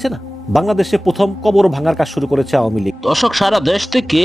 হচ্ছে না। বাংলাদেশে প্রথম কবর ভাঙার কাজ শুরু করেছে আওয়ামী লীগ। দর্শক, সারা দেশ থেকে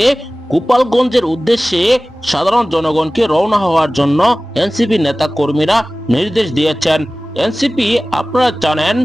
গোপালগঞ্জের উদ্দেশ্যে সাধারণ জনগণকে রওনা হওয়ার জন্য এনসিপি নেতা কর্মীরা নির্দেশ দিয়েছেন। এনসিপি, আপনারা জানেন,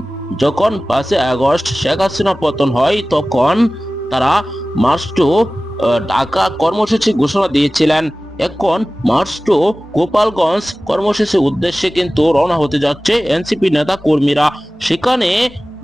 যখন পাঁচই আগস্ট শেখ হাসিনা পতন হয়, তখন তারা মার্চ টু ঢাকা কর্মসূচি ঘোষণা দিয়েছিলেন। এখন মার্চ টু, গোপালগঞ্জ কর্মসূচির উদ্দেশ্যে কিন্তু রওনা হতে যাচ্ছে এনসিপি নেতা কর্মীরা সেখানে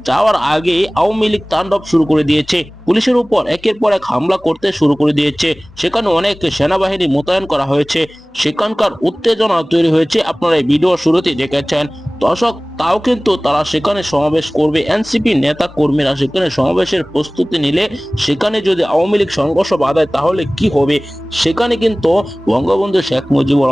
যাওয়ার আগে আওয়ামী লীগ তাণ্ডব শুরু করে দিয়েছে। পুলিশের উপর একের পর এক হামলা করতে শুরু করে দিয়েছে। সেখানে অনেক সেনাবাহিনী মোতায়েন করা হয়েছে। সেখানকার উত্তেজনা তৈরি হয়েছে। আপনারা এই ভিডিও শুরুতে দেখেছেন। দর্শক, তাও কিন্তু তারা সেখানে সমাবেশ করবে। এনসিপি নেতা কর্মীরা সেখানে সমাবেশের প্রস্তুতি নিলে সেখানে যদি আওয়ামী লীগ সংঘর্ষ বাধায় তাহলে কি হবে? সেখানে কিন্তু বঙ্গবন্ধু শেখ মুজিবুর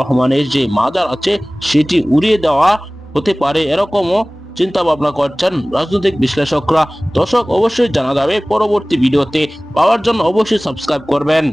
রহমানের যে মাজার আছে, সেটি উড়িয়ে দেওয়া হতে পারে। এরকমও চিন্তা ভাবনা করছেন রাজনৈতিক বিশ্লেষকরা। দর্শক, অবশ্যই জানা যাবে, পরবর্তী ভিডিওতে পাওয়ার জন্য অবশ্যই সাবস্ক্রাইব করবেন।